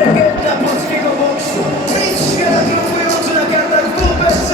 Legenda polskiego boksu. Mistrz świata triumfujący na kartach WBC,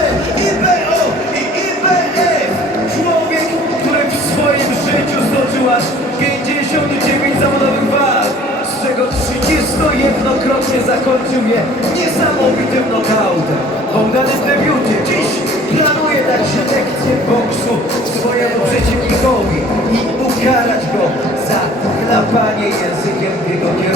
IBO i IBF Człowiek, który w swoim życiu stoczył aż 59 zawodowych walk Z czego 31-krotnie zakończył je niesamowitym nokautem.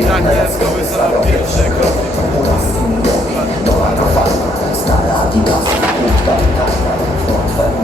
i tak jest, koły za pierwsze kroki.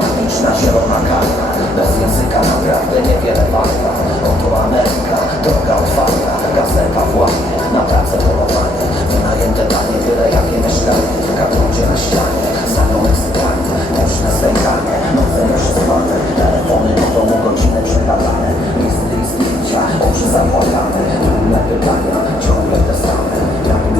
Magiczna zielona karta Bez języka naprawdę niewiele warta Oto Ameryka, droga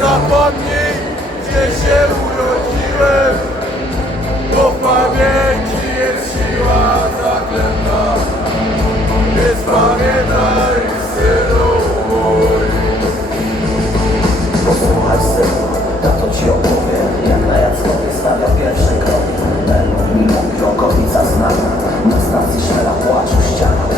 Zapomnij, gdzie się urodziłem, bo w pamięci jest siła zaklęta. Więc pamiętaj, synu mój. Posłuchaj synu, tato ci opowie, jak na Jackowie stawia pierwszy krok. Ten mimo Krągowica znana.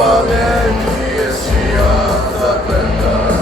pamięci jeśli ja zapędzam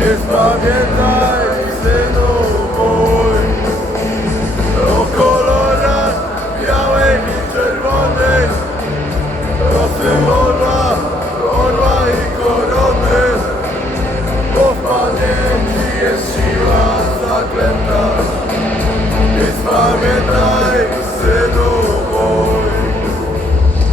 Więc pamiętaj,